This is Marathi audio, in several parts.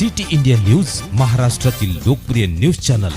सिटी इंडिया न्यूज महाराष्ट्रातील लोकप्रिय न्यूज चॅनल.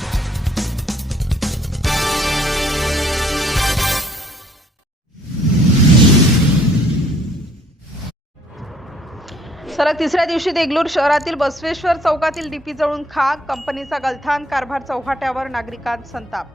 सलग तिसऱ्या दिवशी देगलूर शहरातील बसवेश्वर चौकातील डीपी जळून खाक कंपनीचा गलथान कारभार चौहाट्यावर नागरिकांत संताप.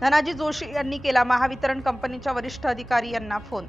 धनाजी जोशी यांनी केला महावितरण कंपनीच्या वरिष्ठ अधिकारी यांना फोन.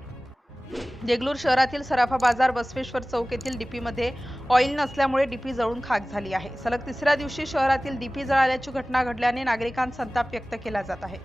देगलूर शहरातील सराफा बाजार बसवेश्वर चौक येथील डीपीमध्ये ऑइल नसल्यामुळे डीपी जळून खाक झाली आहे. सलग तिसऱ्या दिवशी शहरातील डीपी जळाल्याची घटना घडल्याने नागरिकांत संताप व्यक्त केला जात आहे.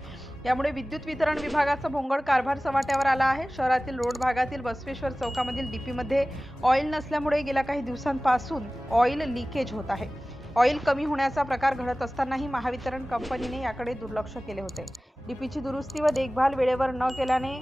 यामुळे विद्युत वितरण विभागाचा भोंगळ कारभार चव्हाट्यावर आला आहे. शहरातील रोड भागातील बसवेश्वर चौकामधील डीपीमध्ये ऑइल नसल्यामुळे गेल्या काही दिवसांपासून ऑइल लिकेज होत आहे. ऑइल कमी होण्याचा प्रकार घडत असतानाही महावितरण कंपनीने याकडे दुर्लक्ष केले होते. डीपीची दुरुस्ती व देखभाल वेळेवर न केल्याने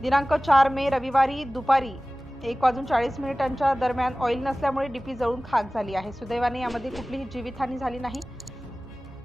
दिनांक चार मे रविवारी दुपारी एक वाजून चाळीस मिनिटांच्या दरम्यान ऑइल नसल्यामुळे डीपी जळून खाक झाली आहे. सुदैवाने यामध्ये कुठलीही जीवितहानी झाली नाही.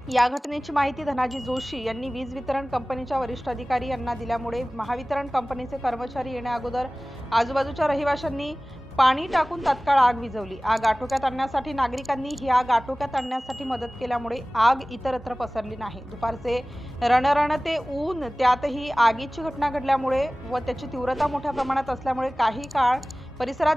या घटनेची माहिती धनाजी जोशी यांनी वीज वितरण कंपनीच्या वरिष्ठ अधिकारी यांना दिल्यामुळे महावितरण कंपनीचे कर्मचारी येण्या अगोदर आजूबाजूच्या रहिवाशांनी पाणी टाकून तात्काळ आग विझवली. आग आटोक्यात आणण्यासाठी नागरिकांनी ही आग आटोक्यात आणण्यासाठी मदत केल्यामुळे आग इतरत्र पसरली नाही. दुपारचे रणरण ते ऊन त्यातही आगीची घटना घडल्यामुळे व त्याची तीव्रता मोठ्या प्रमाणात असल्यामुळे काही काळ परिसरात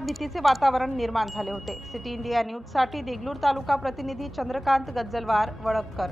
भीतीचे वातावरण निर्माण झाले होते. सिटी इंडिया न्यूजसाठी देगलूर तालुका प्रतिनिधी चंद्रकांत गज्जलवार वडक्कर